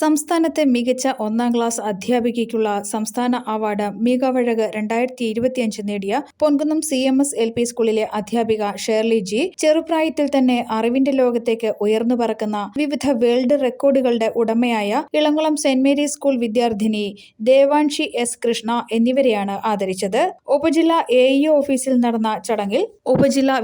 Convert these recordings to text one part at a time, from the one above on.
സംസ്ഥാനത്തെ മികച്ച ഒന്നാം ക്ലാസ് അധ്യാപികയ്ക്കുള്ള സംസ്ഥാന അവാർഡ് മികവഴക് രണ്ടായിരത്തി ഇരുപത്തിയഞ്ച് നേടിയ Ponkunnam C M S L P സ്കൂളിലെ അധ്യാപിക ഷേർലി ജി. ചെറുപ്രായത്തിൽ തന്നെ അറിവിന്റെ ലോകത്തേക്ക് ഉയർന്നു പറക്കുന്ന വിവിധ വേൾഡ് റെക്കോർഡുകളുടെ ഉടമയായ ഇളങ്കുളം സെന്റ് മേരീസ് സ്കൂൾ വിദ്യാർത്ഥിനി ദേവാൻഷി എസ് കൃഷ്ണ എന്നിവരെയാണ് ആദരിച്ചത്. ഉപജില്ലാ എ ഇ ഓഫീസിൽ നടന്ന ചടങ്ങിൽ ഉപജില്ലാ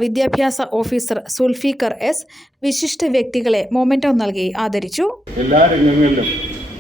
വിദ്യാഭ്യാസ ഓഫീസർ സുൽഫീഖർ എസ് വിശിഷ്ട വ്യക്തികളെ മൊമെന്റോ നൽകി ആദരിച്ചു. എല്ലാ രംഗങ്ങളിലും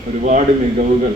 ഒരുപാട് മികവുകൾ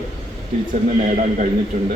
ടീച്ചറിന് നേടാൻ കഴിഞ്ഞിട്ടുണ്ട്.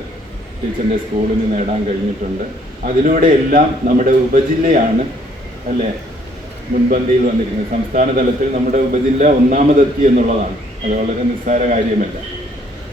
ടീച്ചറിന്റെ സ്കൂളിന് നേടാൻ കഴിഞ്ഞിട്ടുണ്ട്. അതിലൂടെ എല്ലാം നമ്മുടെ ഉപജില്ലയാണ് അല്ലേ? മുൻപന്തിയിൽ വന്നിരിക്കുന്നത്. സംസ്ഥാന തലത്തിൽ നമ്മുടെ ഉപജില്ല ഒന്നാമതെത്തി എന്നുള്ളതാണ്. അത് വളരെ നിസ്സാര കാര്യമല്ല.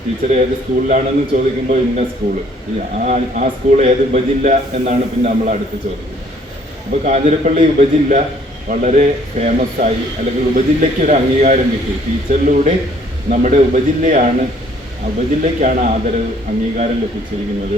ടീച്ചർ ഏത് സ്കൂളിലാണെന്ന് ചോദിക്കുമ്പോൾ ഇന്ന സ്കൂൾ ആ ആ സ്കൂൾ ഏത് ഉപജില്ല എന്നാണ് പിന്നെ നമ്മൾ അടുത്ത് ചോദിക്കുന്നത്. അപ്പോൾ കാഞ്ഞിരപ്പള്ളി ഉപജില്ല വളരെ ഫേമസ് ആയി അല്ലെങ്കിൽ ഉപജില്ലയ്ക്ക് ഒരു അംഗീകാരം കിട്ടി. ടീച്ചറിലൂടെ നമ്മുടെ ഉപജില്ലയാണ് ഉപജില്ലയ്ക്കാണ് ആദരവ് അംഗീകാരം ലഭിച്ചിരിക്കുന്നത്.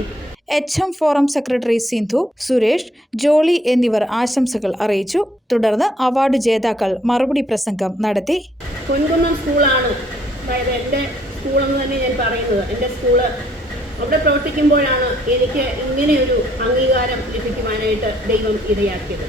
H M forum secretary Sindhu Suresh Jolly എന്നിവർ ആശംസകൾ അറിയിച്ചു. തുടർന്ന് അവാർഡ് ജേതാക്കൾ മറുപടി പ്രസംഗം നടത്തി. പൊൻകുന്നം സ്കൂളാണ്. അതായത് എന്റെ സ്കൂളെന്ന് തന്നെ ഞാൻ പറയുന്നത്. എന്റെ സ്കൂൾ അവിടെ പ്രവർത്തിക്കുമ്പോഴാണ് എനിക്ക് ഇങ്ങനെയൊരു അംഗീകാരം ലഭിക്കുവാനായിട്ട് ദൈവം ഇടയാക്കിയത്.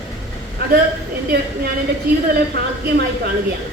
അത് എന്റെ ഞാൻ എന്റെ ജീവിതത്തിലെ ഭാഗ്യമായി കാണുകയാണ്.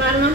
കാരണം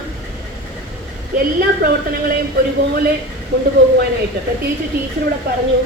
എല്ലാ പ്രവർത്തനങ്ങളെയും ഒരുപോലെ കൊണ്ടുപോകുവാനായിട്ട്. പ്രത്യേകിച്ച് ടീച്ചറിവിടെ പറഞ്ഞു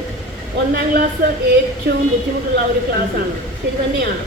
ഒന്നാം ക്ലാസ് ഏറ്റവും ബുദ്ധിമുട്ടുള്ള ഒരു ക്ലാസ്സാണ് ശരി തന്നെയാണ്.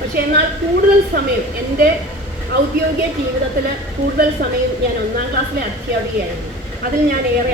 പക്ഷെ എന്നാൽ കൂടുതൽ സമയം എന്റെ ഔദ്യോഗിക ജീവിതത്തിൽ കൂടുതൽ സമയം ഞാൻ ഒന്നാം ക്ലാസ്സിലെ അധ്യാപികയായിരുന്നു അതിൽ ഞാൻ ഏറെ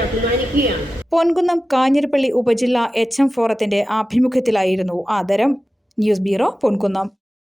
പൊൻകുന്നം കാഞ്ഞിരപ്പള്ളി ഉപജില്ല എച്ച് എം ഫോറത്തിന്റെ ആഭിമുഖ്യത്തിലായിരുന്നു ആദരം. News bureau Ponkunnam.